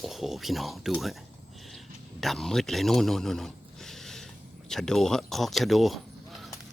โอ้โห พี่น้องดูฮะดำมืดเลยโน่นโน่นโน่นโน่นชะโดฮะ คอกชะโด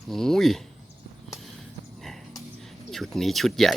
อุ้ยชุดนี้ชุดใหญ่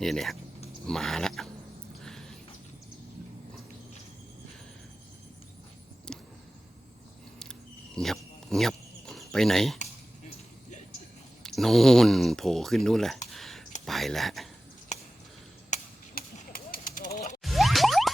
นี่เนี่ยมาละเงียบเงียบไปไหนโน่นโผล่ขึ้นนู่นแหละ ไปแล้ว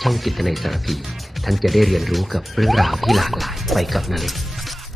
ช่องจิตในสารพีท่านจะได้เรียนรู้กับเรื่องราวที่หลากหลายไปกับนาเล็ก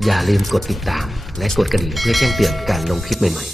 อย่าลืมกดติดตาม และกดกระดิ่งเพื่อแจ้งเตือนการลงคลิปใหม่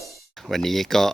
ๆ วันนี้ก็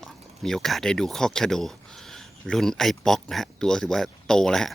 มีโอกาสได้ดูคอกชะโด รุ่นไอป๊อกนะฮะ ตัวถือว่าโตแล้วฮะ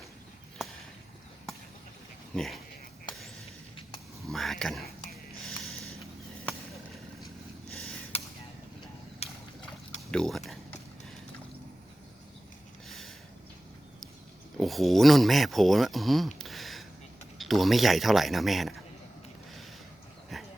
นี่มากันดูฮะ โอ้โหนุ่นแม่โผล่ตัวไม่ใหญ่เท่าไหร่นะแม่นะ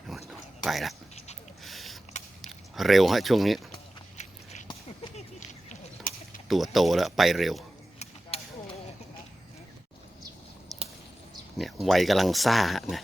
นู่นไปละเร็วฮะช่วงนี้ ตัวโตแล้วไปเร็ว เนี่ยวัยกำลังซ่าฮะนี่ย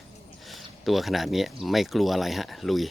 ตัวขนาดนี้ไม่กลัวอะไรฮะ ลุย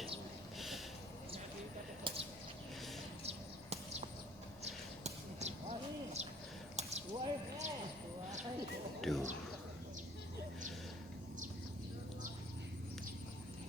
ดู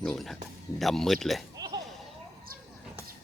นู่นฮะดำมืดเลย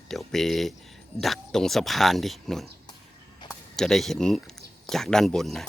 เดี๋ยวไปดักตรงสะพานดินู่น จะได้เห็นจากด้านบนนะ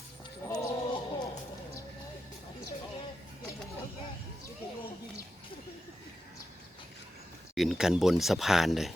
ยืนกันบนสะพานเลย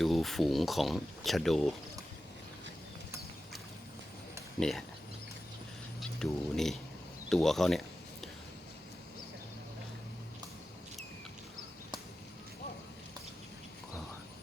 ดูฝูงของชะโดเนี่ย ดูนี่ ตัวเขาเนี่ย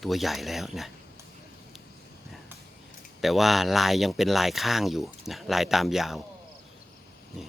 ตัวใหญ่แล้วนะ แต่ว่าลายยังเป็นลายข้างอยู่นะลายตามยาว นี่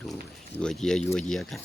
ดูยัวเยียยัวเยียกัน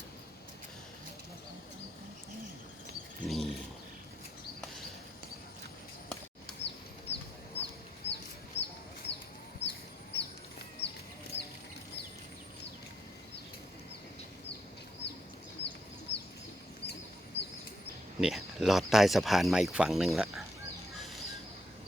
เนี่ยลอดใต้สะพานมาอีกฝั่งหนึ่งละ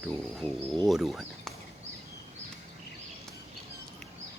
ดูโหดู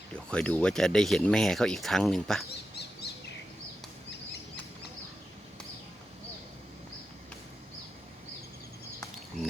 เดี๋ยวคอยดูว่าจะได้เห็นแม่เขาอีกครั้งหนึ่งปะ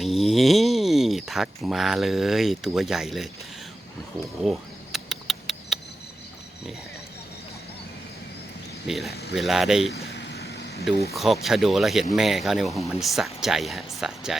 นี่ทักมาเลยตัวใหญ่เลย โอ้โห นี่นี่แหละ เวลาได้ ดูคอกชะโดแล้วเห็นแม่เขาเนี่ยมันสะใจฮะสะใจ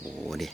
โอ้ดิ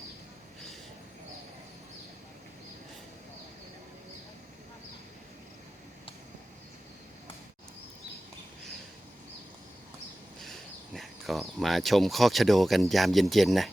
ก็มาชมคอกชะโดกันยามเย็นๆนะ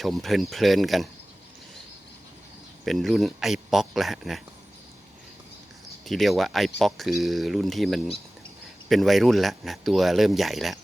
ชมเพลินๆกัน เป็นรุ่นไอป๊อกแล้วนะ ที่เรียกว่าไอป๊อกคือรุ่นที่มันเป็นวัยรุ่นแล้วนะ ตัวเริ่มใหญ่แล้ว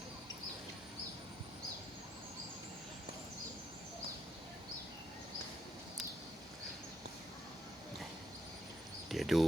เดี๋ยวดู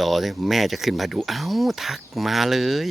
รอเลยแม่จะขึ้นมาดู เอ้า ทักมาเลย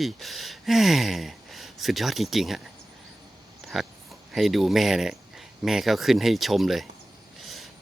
สุดยอดจริง ๆ ฮะ ให้ดูแม่เนี่ยแม่ก็ขึ้นให้ชมเลย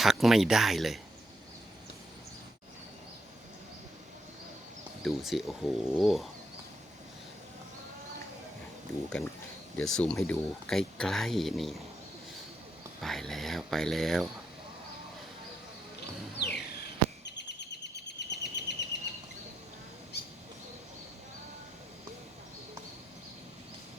ทักไม่ได้เลย ดูสิ โอ้โห ดูกัน เดี๋ยวซูมให้ดูใกล้ ๆ นี่ ไปแล้วไปแล้ว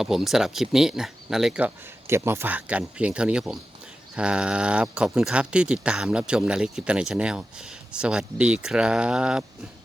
ครับผมสำหรับคลิปนี้นะนาเล็กก็เก็บมาฝากกันเพียงเท่านี้ครับผมครับขอบคุณครับที่ติดตามรับชมนาเล็กกิตในชาแนลสวัสดีครับ